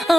Hey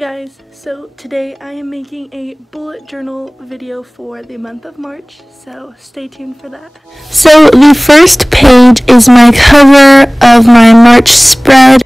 guys, so today I am making a bullet journal video for the month of March, so stay tuned for that. So the first page is my cover of my March spread.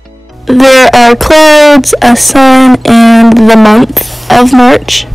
There are clouds, a sun, and the month of March.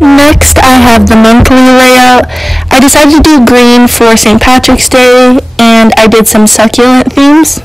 Next, I have the monthly layout. I decided to do green for St. Patrick's Day, and I did some succulent themes.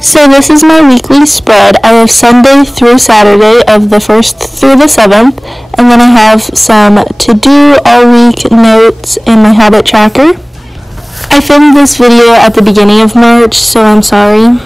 So this is my weekly spread. I have Sunday through Saturday of the 1st through the 7th, and then I have some to-do all week notes in my habit tracker. I filmed this video at the beginning of March, so I'm sorry.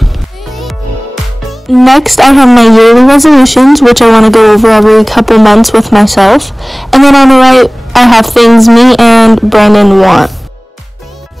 Next, I have my yearly resolutions, which I want to go over every couple months with myself. And then on the right, I have things me and Brandon want.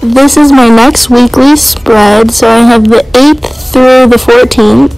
This is my next weekly spread, so I have the 8th through the 14th.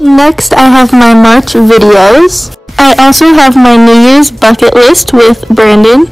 Next, I have my March videos. I also have my New Year's bucket list with Brandon.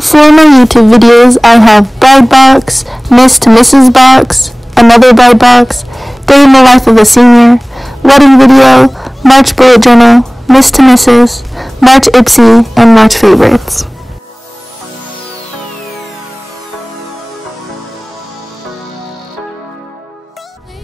For my YouTube videos, I have Bride Box, Miss to Mrs. Box, Another Bride Box, Day in the Life of a Senior, Wedding Video, March Bullet Journal, Miss to Mrs., March Ipsy, and March Favorites.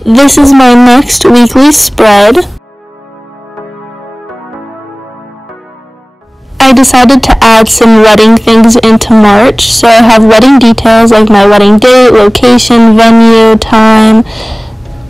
This is my next weekly spread. I decided to add some wedding things into March, so I have wedding details like my wedding date, location, venue, time,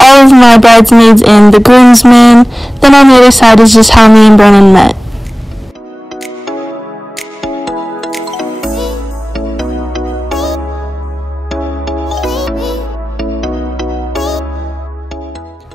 all of my bridesmaids and the groomsmen. Then on the other side is just how me and Brandon met.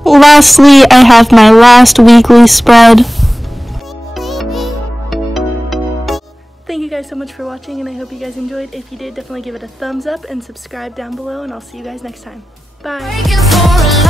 Lastly, I have my last weekly spread. Thank you guys so much for watching and I hope you guys enjoyed. If you did, definitely give it a thumbs up and subscribe down below and I'll see you guys next time. Bye!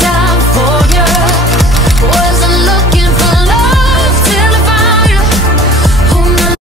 time for you